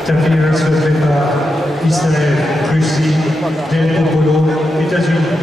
interference fait par Israël, Russie, Del Popolo, États-Unis.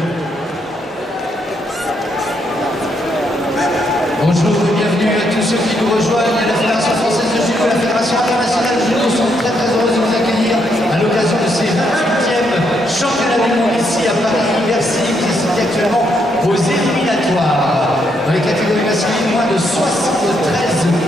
Bonjour et bienvenue à tous ceux qui nous rejoignent. La Fédération française de judo la Fédération internationale de judo sont très très heureuses de vous accueillir à l'occasion de ces 28e championnats du monde ici à Paris. Merci, vous assistez actuellement aux éliminatoires dans les catégories masculines moins de 73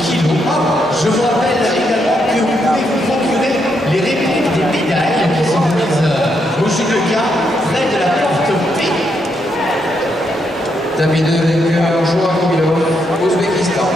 kilos. Je vous rappelle également que vous pouvez les répliques des médailles qui sont mises au judoka près de la porte P. Tapis 2 vainqueur Joachim Milov, Ouzbékistan.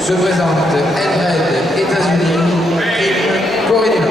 Se présente Enred, États-Unis, et Corée du Nord.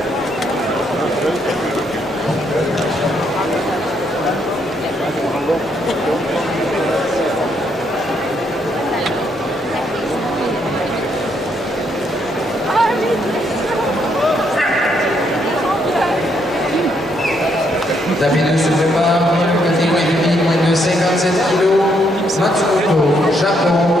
Tapis 2 se prépare, catégorie féminine moins de 57 kg, Matsumoto, Japon,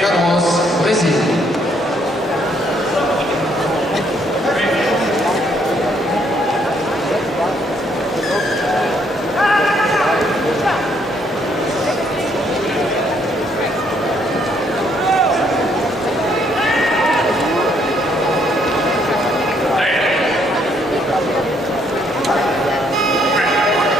Cadros, Brésil.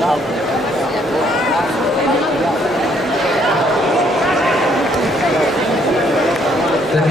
Tapis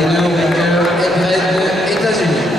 2 vainqueur Enred, États-Unis.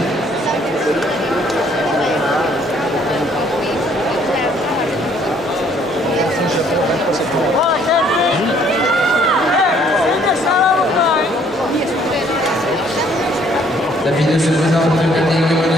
Tapis 2 se de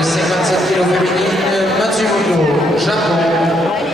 57 kg féminine, Matsumoto, Japon,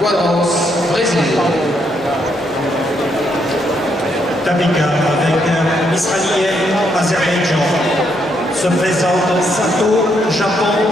Quadros, Brésil. Tapis 4 avec Israélienne, Azerbaïdjan. Se présente Sato, Japon,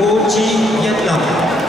Oti, Vietnam.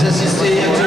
Vous assistez actuellement